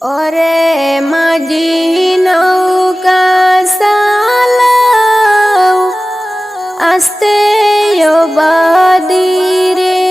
ওরে মাঝি নৌকা সালাও আস্তে বাদি রে।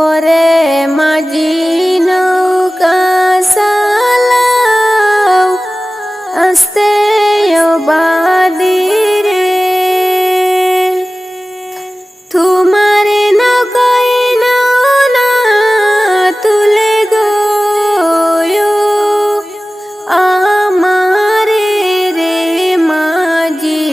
ওরে মাঝি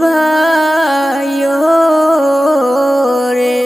ভাই রে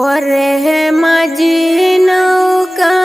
ওরে মাঝি নৌকা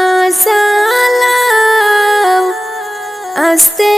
সালাও আস্তে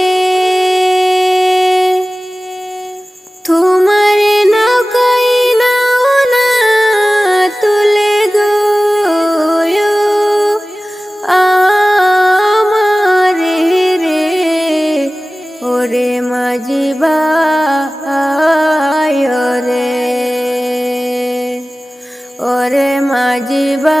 ওরে মাজিবা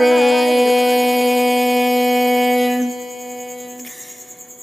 রে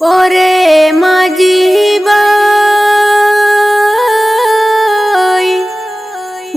ওরে মাজিবা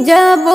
যাব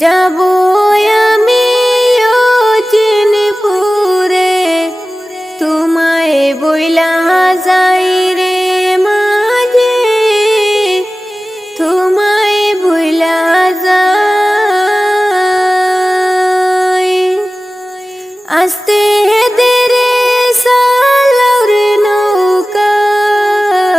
যাব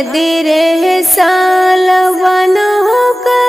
আস্তে ধীরে সালবা নৌকা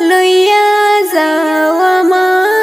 লইয়া যাওয়া মায়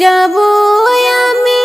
যাব আমি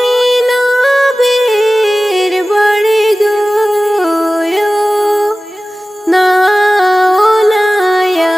নবীর বাড়ি গো নাও নায়া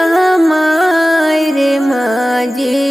মায়ের মাঝে,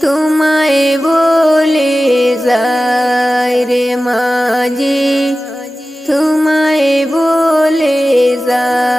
তোমায় বলে রে মাঝে তোমায় বলে যাই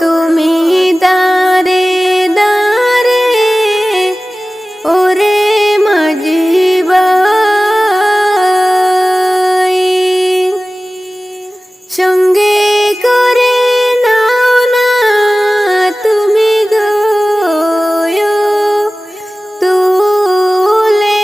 তুমি দারে দারে, ওরে মাঝি ভাই সঙ্গে করে নাও না তুমি গো, তুলে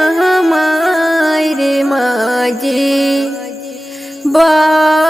আমায় রে মাঝি রে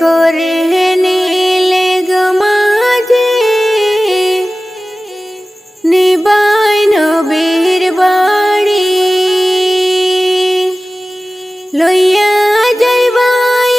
করে নিলে গমাজে নিবাই নবীর বাড়ি। লইয়া যাইবাই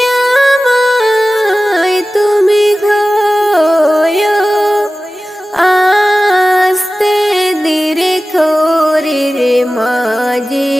আমায়, তুমি গয় আস্তে ধীরে খরি রে মাঝে।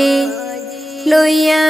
লইয়া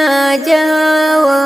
যাওয়া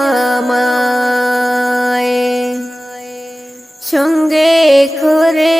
মায় সঙ্গে করে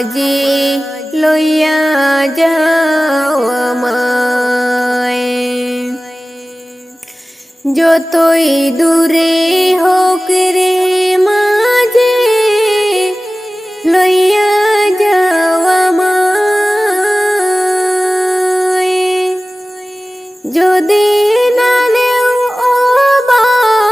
মাঝি লইয়া যাও আমায়। যতই দূরে হোক রে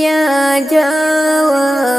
লইয়া যাও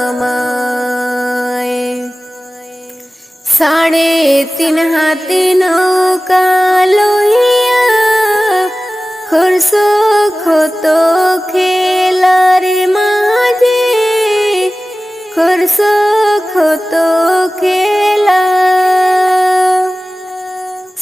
আমায় সাড়ে তিন হাতে নৌকা লইয়া খরস খত খেলার মাঝে খরস খত খেলা।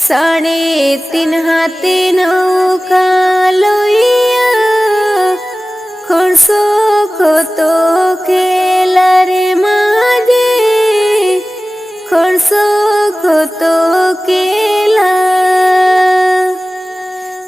সাড়ে তিন হাতে নৌকা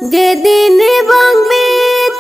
যেদিন বাংবে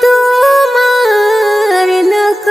তোমার নখ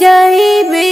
যাইবে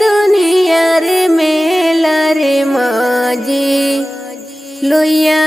দুনিয়ার মেলার মাঝে লইয়া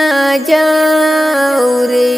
যাও রে।